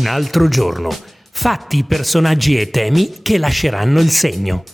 Un altro giorno. Fatti, personaggi e temi che lasceranno il segno.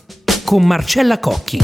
Con Marcella Cocchi.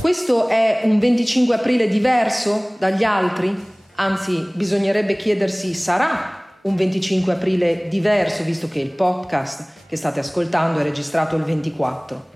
Questo è un 25 aprile diverso dagli altri? Anzi, bisognerebbe chiedersi, sarà un 25 aprile diverso, visto che il podcast che state ascoltando è registrato il 24.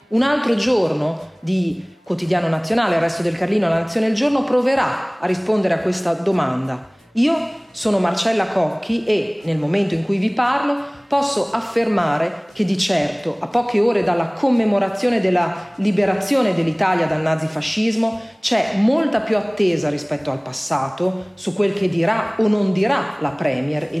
Un altro giorno di quotidiano nazionale, il resto del Carlino, la Nazione del Giorno, proverà a rispondere a questa domanda. Io sono Marcella Cocchi e nel momento in cui vi parlo posso affermare che di certo, a poche ore dalla commemorazione della liberazione dell'Italia dal nazifascismo, c'è molta più attesa rispetto al passato su quel che dirà o non dirà la Premier e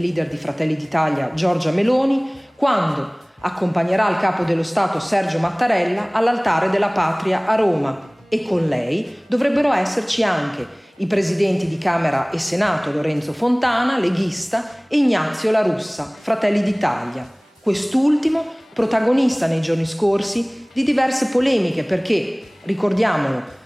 leader di Fratelli d'Italia Giorgia Meloni quando accompagnerà il capo dello Stato Sergio Mattarella all'altare della patria a Roma e con lei dovrebbero esserci anche i presidenti di Camera e Senato Lorenzo Fontana, leghista, e Ignazio La Russa, Fratelli d'Italia. Quest'ultimo protagonista nei giorni scorsi di diverse polemiche perché, ricordiamolo,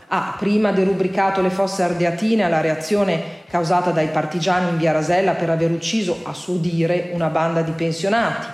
ha prima derubricato le fosse ardeatine alla reazione causata dai partigiani in via Rasella per aver ucciso, a suo dire, una banda di pensionati,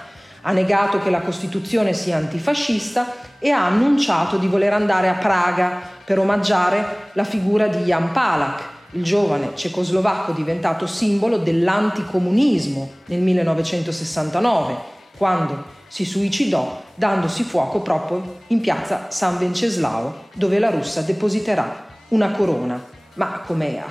ha negato che la Costituzione sia antifascista e ha annunciato di voler andare a Praga per omaggiare la figura di Jan Palach, il giovane cecoslovacco diventato simbolo dell'anticomunismo nel 1969, quando si suicidò dandosi fuoco proprio in piazza San Venceslao, dove la russa depositerà una corona. Ma come ha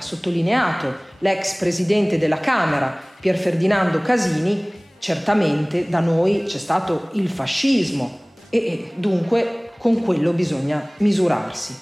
sottolineato l'ex presidente della Camera, Pier Ferdinando Casini, certamente da noi c'è stato il fascismo e dunque con quello bisogna misurarsi.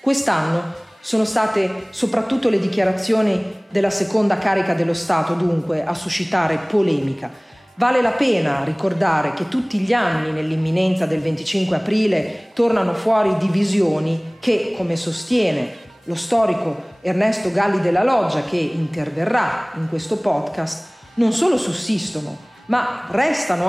Quest'anno sono state soprattutto le dichiarazioni della seconda carica dello Stato, dunque, a suscitare polemica. Vale la pena ricordare che tutti gli anni, nell'imminenza del 25 aprile, tornano fuori divisioni che, come sostiene lo storico Ernesto Galli della Loggia, che interverrà in questo podcast, non solo sussistono, ma restano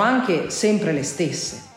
anche sempre le stesse.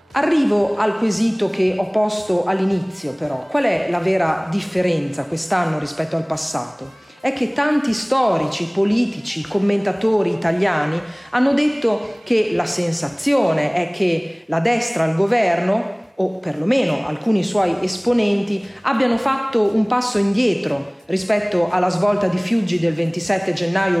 Arrivo al quesito che ho posto all'inizio però. Qual è la vera differenza quest'anno rispetto al passato? È che tanti storici, politici, commentatori italiani hanno detto che la sensazione è che la destra al governo o perlomeno alcuni suoi esponenti, abbiano fatto un passo indietro rispetto alla svolta di Fiuggi del 27 gennaio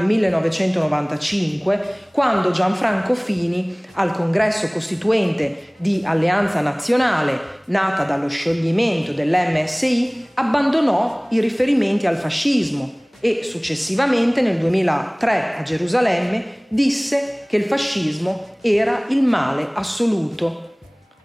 1995, quando Gianfranco Fini, al congresso costituente di Alleanza Nazionale, nata dallo scioglimento dell'MSI, abbandonò i riferimenti al fascismo e successivamente nel 2003 a Gerusalemme disse che il fascismo era il male assoluto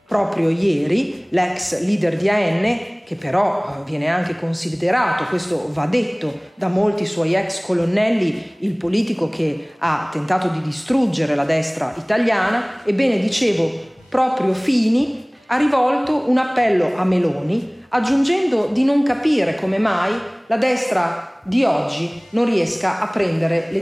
Proprio ieri l'ex leader di AN, che però eh, viene anche considerato, questo va detto da molti suoi ex colonnelli, il politico che ha tentato di distruggere la destra italiana, ebbene dicevo, proprio Fini ha rivolto un appello a Meloni aggiungendo di non capire come mai la destra di oggi non riesca a prendere le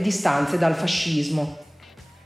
distanze dal fascismo.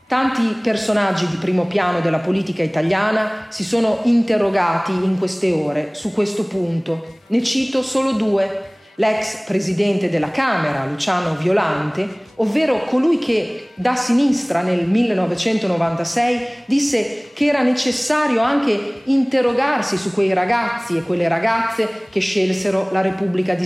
Tanti personaggi di primo piano della politica italiana si sono interrogati in queste ore su questo punto. Ne cito solo due. L'ex presidente della Camera, Luciano Violante, ovvero colui che da sinistra nel 1996 disse che era necessario anche interrogarsi su quei ragazzi e quelle ragazze che scelsero la Repubblica di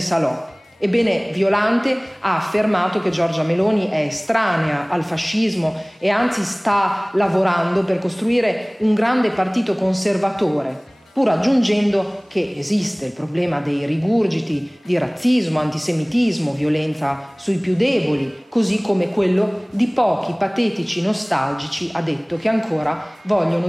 Salò. Ebbene, Violante ha affermato che Giorgia Meloni è estranea al fascismo e anzi sta lavorando per costruire un grande partito conservatore, pur aggiungendo che esiste il problema dei rigurgiti di razzismo, antisemitismo, violenza sui più deboli, così come quello di pochi patetici nostalgici, ha detto, che ancora vogliono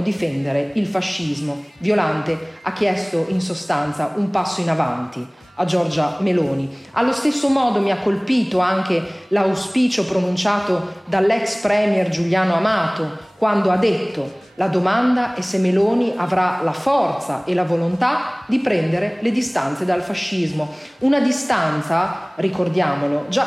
difendere il fascismo. Violante ha chiesto in sostanza un passo in avanti a Giorgia Meloni. Allo stesso modo mi ha colpito anche l'auspicio pronunciato dall'ex premier Giuliano Amato quando ha detto la domanda è se Meloni avrà la forza e la volontà di prendere le distanze dal fascismo. Una distanza, ricordiamolo, già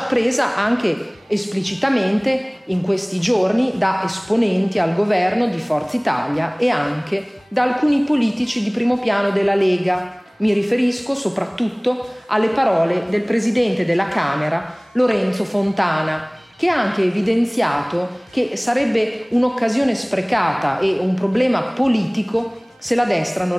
presa anche esplicitamente in questi giorni da esponenti al governo di Forza Italia e anche da alcuni politici di primo piano della Lega Mi riferisco soprattutto alle parole del Presidente della Camera, Lorenzo Fontana, che ha anche evidenziato che sarebbe un'occasione sprecata e un problema politico se la destra non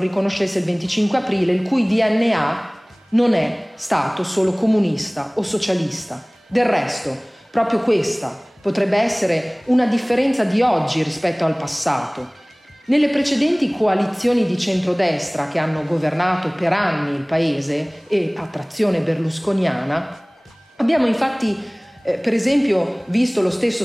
riconoscesse il 25 aprile, il cui DNA non è stato solo comunista o socialista. Del resto, proprio questa potrebbe essere una differenza di oggi rispetto al passato. Nelle precedenti coalizioni di centrodestra che hanno governato per anni il paese e a trazione berlusconiana, abbiamo infatti eh, per esempio, visto lo stesso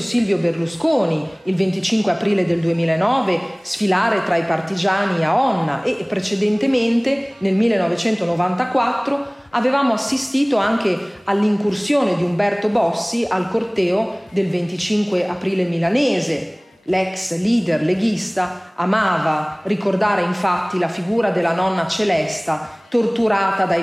Silvio Berlusconi il 25 aprile del 2009 sfilare tra i partigiani a Onna e precedentemente nel 1994 avevamo assistito anche all'incursione di Umberto Bossi al corteo del 25 aprile milanese. L'ex leader leghista amava ricordare infatti la figura della nonna Celesta torturata dai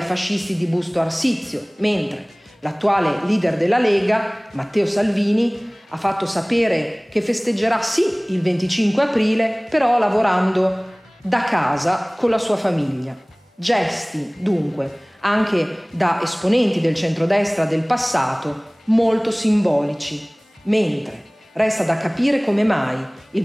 fascisti di Busto Arsizio, mentre L'attuale leader della Lega, Matteo Salvini, ha fatto sapere che festeggerà sì il 25 aprile, però lavorando da casa con la sua famiglia. Gesti, dunque, anche da esponenti del centrodestra del passato, molto simbolici, mentre resta da capire come mai il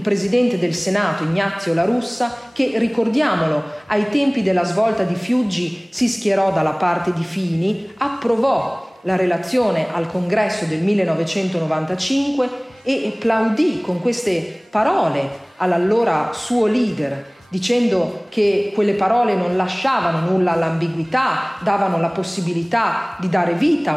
presidente del Senato Ignazio La Russa, che ricordiamolo ai tempi della svolta di Fiuggi si schierò dalla parte di Fini, approvò la relazione al congresso del 1995 e plaudì con queste parole all'allora suo leader, dicendo che quelle parole non lasciavano nulla all'ambiguità, davano la possibilità di dare vita a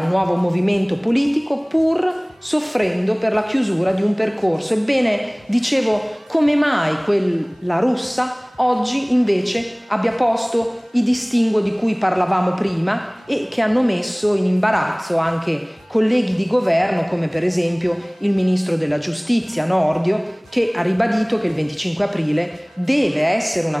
un nuovo movimento politico pur soffrendo per la chiusura di un percorso. Ebbene, dicevo, come mai quella russa oggi invece abbia posto i distinguo di cui parlavamo prima e che hanno messo in imbarazzo anche colleghi di governo come per esempio il ministro della giustizia Nordio che ha ribadito che il 25 aprile deve essere una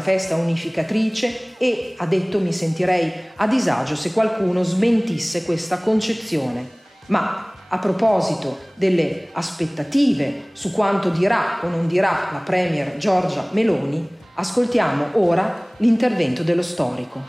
festa unificatrice e ha detto mi sentirei a disagio se qualcuno smentisse questa concezione. Ma a proposito delle aspettative su quanto dirà o non dirà la Premier Giorgia Meloni, Ascoltiamo ora l'intervento dello storico.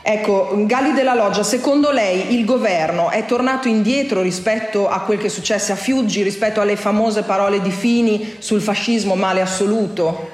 Ecco, Galli della Loggia, secondo lei il governo è tornato indietro rispetto a quel che successe a Fiuggi, rispetto alle famose parole di Fini sul fascismo male assoluto?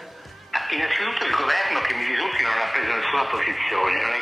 Innanzitutto il governo che mi risulti non ha preso nessuna posizione, non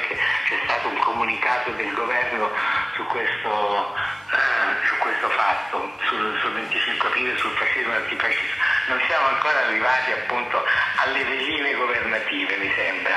comunicato del governo su questo, eh, su questo fatto, sul, sul 25 aprile, sul fascismo e l'antifascismo. Non siamo ancora arrivati appunto alle veline governative, mi sembra.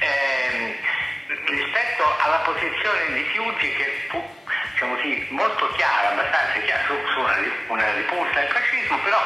Eh, rispetto alla posizione di Fiuggi che fu diciamo così, molto chiara, abbastanza chiara su, su una, una ripulsa del fascismo, però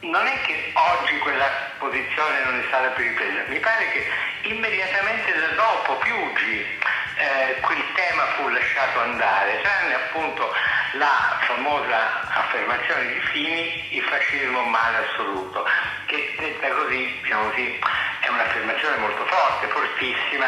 non è che oggi quella posizione non è stata più ripresa, mi pare che immediatamente dopo Piuggi eh, quel tema fu lasciato andare, tranne appunto la famosa affermazione di Fini, il fascismo male assoluto, che detta così, diciamo così, è un'affermazione molto forte, fortissima,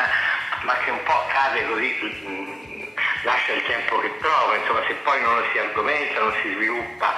ma che un po' cade così, mm, lascia il tempo che trova, insomma se poi non si argomenta, non si sviluppa,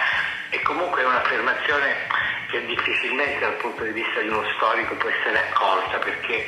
e comunque è un'affermazione che difficilmente dal punto di vista di uno storico può essere accolta, perché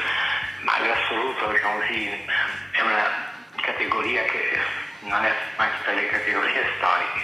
male assoluto, diciamo così, è una categoria che non è mai tra le categorie storiche.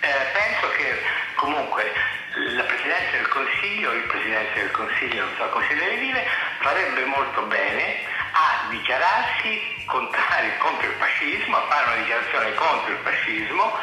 Eh, penso che comunque la Presidenza del Consiglio, il Presidente del Consiglio, non so come si deve dire, farebbe molto bene a dichiararsi contrari contro il fascismo, a fare una dichiarazione contro il fascismo,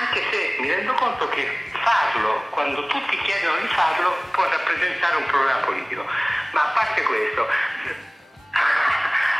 anche se mi rendo conto che farlo quando tutti chiedono di farlo può rappresentare un problema politico. Ma a parte questo,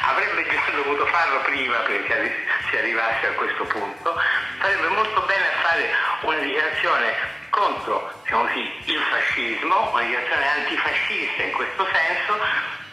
avrebbe già dovuto farlo prima perché si arrivasse a questo punto, sarebbe molto bene fare una dichiarazione contro diciamo così, il fascismo, una dichiarazione antifascista in questo senso,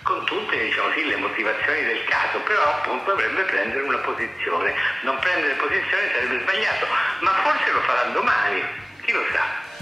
con tutte diciamo così, le motivazioni del caso, però appunto dovrebbe prendere una posizione. Non prendere posizione sarebbe sbagliato, ma forse lo farà domani, chi lo sa.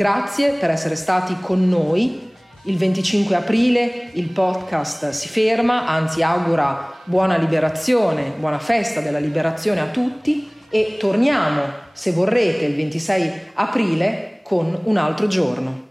Grazie per essere stati con noi. Il 25 aprile il podcast si ferma, anzi augura buona liberazione, buona festa della liberazione a tutti e torniamo, se vorrete, il 26 aprile con un altro giorno.